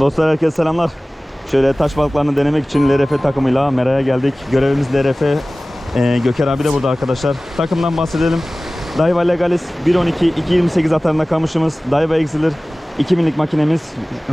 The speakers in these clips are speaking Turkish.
Dostlar herkese selamlar. Şöyle taş balıklarını denemek için LRF takımıyla Mera'ya geldik. Görevimiz LRF. Ee, Göker abi de burada arkadaşlar. Takımdan bahsedelim. Daiwa Legalis 1.12-2.28 atarında kamışımız. Daiwa Exiler 2000'lik makinemiz.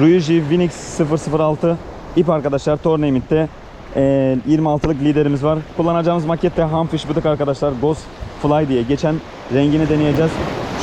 Ryuji Winix 006 ip arkadaşlar Tournament'te ee, 26'lık liderimiz var. Kullanacağımız makette Hamfish bıdık arkadaşlar. Ghost Fly diye geçen rengini deneyeceğiz.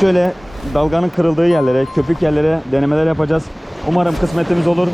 Şöyle dalganın kırıldığı yerlere, köpük yerlere denemeler yapacağız. Umarım kısmetimiz olur.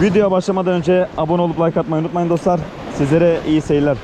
Videoya başlamadan önce abone olup like atmayı unutmayın dostlar. Sizlere iyi seyirler.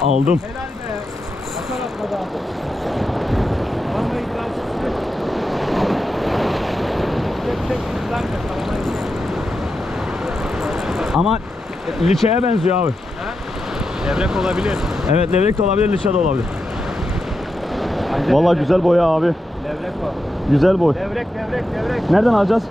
Aldım. Helal be. Ama liçeye benziyor abi. Levrek olabilir. Evet levrek de olabilir, liçe de olabilir. Vallahi güzel boya abi. Levrek var. Güzel boy. Levrek, levrek, levrek. Nereden alacağız?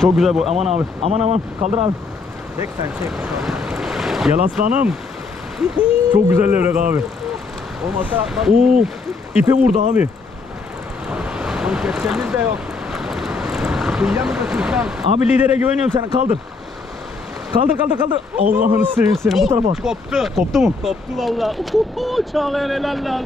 Çok güzel boy. Aman abi. Aman aman. Kaldır abi. Çek sen çek. Gel aslanım. Çok güzel levrek abi. O masa atmaz. Oo, ipe vurdu abi. Onun kepçemiz de yok. Abi lidere güveniyorum sana. Kaldır. Kaldır kaldır kaldır. Allah'ını seveyim seni. Bu tarafa. Koptu. Koptu mu? Koptu valla. Çağlayan helal lan.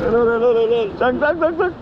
helal helal helal. Tak tak tak tak.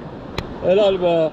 Helal be.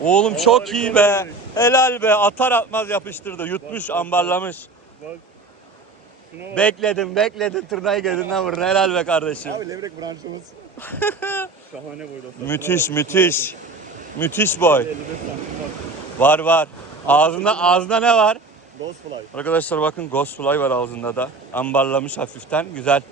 Oğlum çok iyi be. Helal be. Atar atmaz yapıştırdı. Yutmuş, ambarlamış. Bekledim, bekledim. Tırnayı gözünden vurdun. Helal be kardeşim. Abi levrek branşımız şahane boyda. Müthiş, müthiş. Müthiş boy. Var var. Ağzında ağzında ne var? Ghost fly. Arkadaşlar bakın Ghost Fly var ağzında da. Ambarlamış hafiften. Güzel.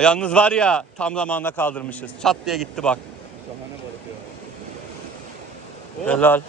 Yalnız var ya tam zamanında kaldırmışız. Çat diye gitti bak. Şahane balık ya. Helal.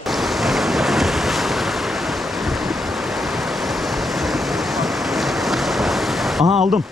Aha aldım.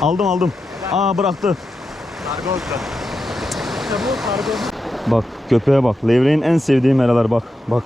Aldım aldım. Aa bıraktı. Kargo. İşte bu kargo. Bak köpeğe bak. Levreğin en sevdiği meralar bak. Bak.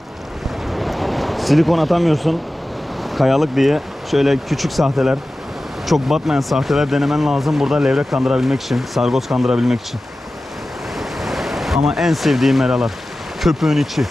Silikon atamıyorsun. Kayalık diye şöyle küçük sahteler, çok batmayan sahteler denemen lazım burada levrek kandırabilmek için, sargoz kandırabilmek için. Ama en sevdiğim meralar. Köpüğün içi.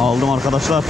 Aldım arkadaşlar.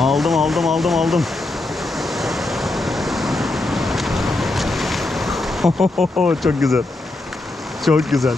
Aldım aldım aldım aldım. Çok güzel. Çok güzel.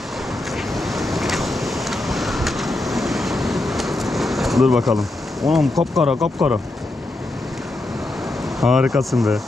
Dur bakalım. Oğlum kapkara kapkara. Harikasın be.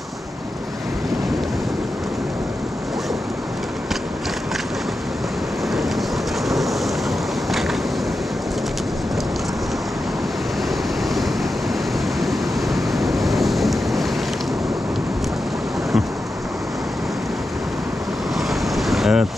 Evet.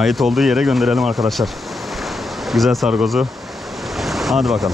Ait olduğu yere gönderelim arkadaşlar. Güzel sargozu. Hadi bakalım.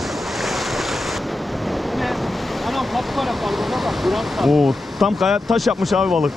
Oo, tam kaya taş yapmış abi balık.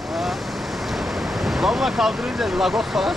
Valla kaldırınca lagos falan.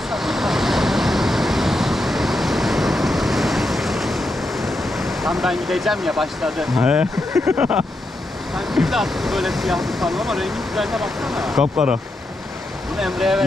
Tam ben gideceğim ya başladı. He, Sen bir de attın böyle siyah bir kargo ama rengin güzelliğine baksana. kapkara.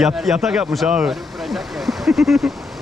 Yat- yatak yapmış abi.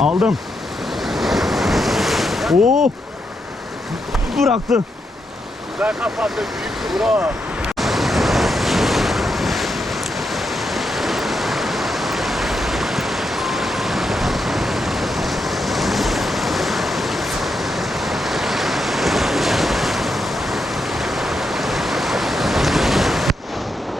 Aldım. Oo! Bıraktı. Güzel kapattı. Büyüktü bro.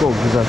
Çok güzel.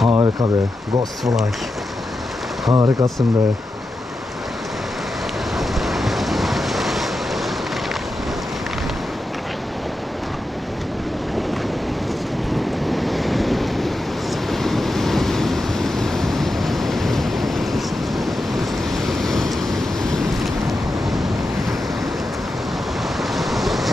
Harika be. Ghost Fly. Harikasın be.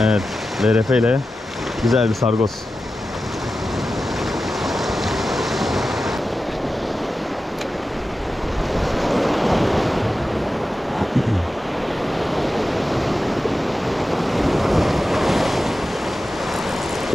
Evet. LRF ile güzel bir sargos.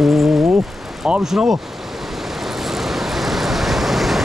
Oo, abi şuna bak.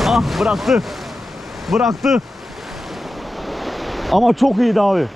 Ah bıraktı. Bıraktı. Ama çok iyiydi abi.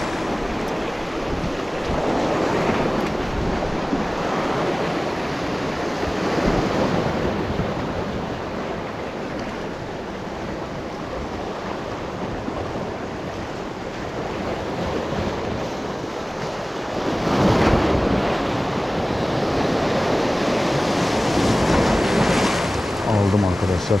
Aldım arkadaşlar.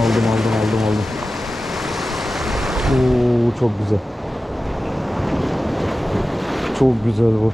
Aldım aldım aldım aldım. Oo çok güzel. Çok güzel bu.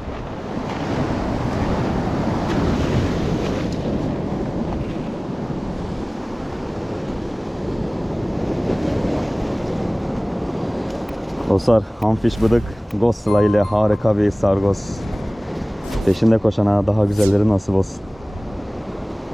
Dostlar Hamfish Bıdık Ghostla ile harika bir sargos. Peşinde koşana daha güzelleri nasip olsun.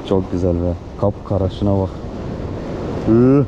Çok güzel be. Kapkara şuna bak. Hı.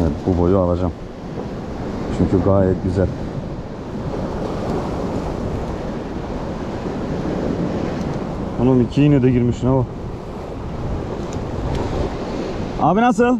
Evet bu boyu alacağım. Çünkü gayet güzel. Oğlum iki iğne de girmiş ne o? Abi nasıl?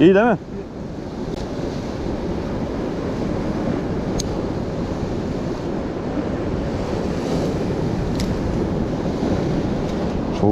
İyi değil mi?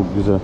Çok güzel.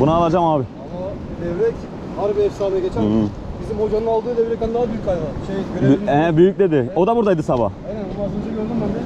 Bunu alacağım abi. Ama levrek harbi efsane geçen Hı. bizim hocanın aldığı levrekten daha büyük hayvan. Şey görevimiz. Ee, büyük dedi. O da buradaydı sabah. Aynen bunu az önce gördüm ben de.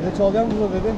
Bir de çağlayan burada dedi.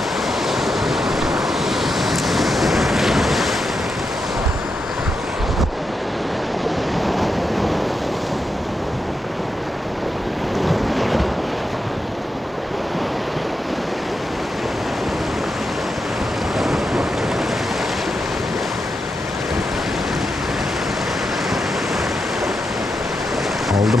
Aldım.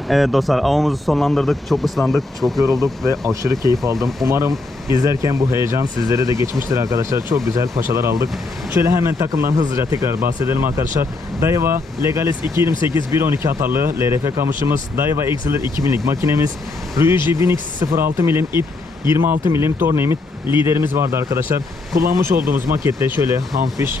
Evet dostlar avımızı sonlandırdık. Çok ıslandık, çok yorulduk ve aşırı keyif aldım. Umarım izlerken bu heyecan sizlere de geçmiştir arkadaşlar. Çok güzel paşalar aldık. Şöyle hemen takımdan hızlıca tekrar bahsedelim arkadaşlar. Daiwa Legalis 228 112 atarlı LRF kamışımız. Daiwa Exceler 2000'lik makinemiz. Ryuji Vinix 06 milim ip 26 milim tornamit liderimiz vardı arkadaşlar. Kullanmış olduğumuz makette şöyle hamfish,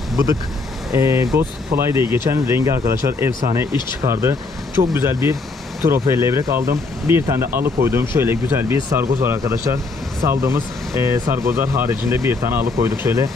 bıdık, e, Ghost Fly diye geçen rengi arkadaşlar efsane iş çıkardı. Çok güzel bir trofe levrek aldım. Bir tane de alıkoyduğum şöyle güzel bir sargoz var arkadaşlar. Saldığımız e, sargozlar haricinde bir tane alıkoyduk şöyle.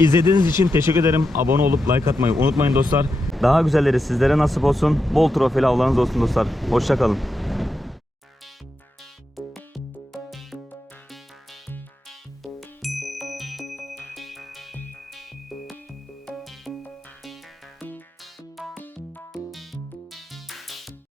İzlediğiniz için teşekkür ederim. Abone olup like atmayı unutmayın dostlar. Daha güzelleri sizlere nasip olsun. Bol trofeli avlarınız olsun dostlar. Hoşçakalın.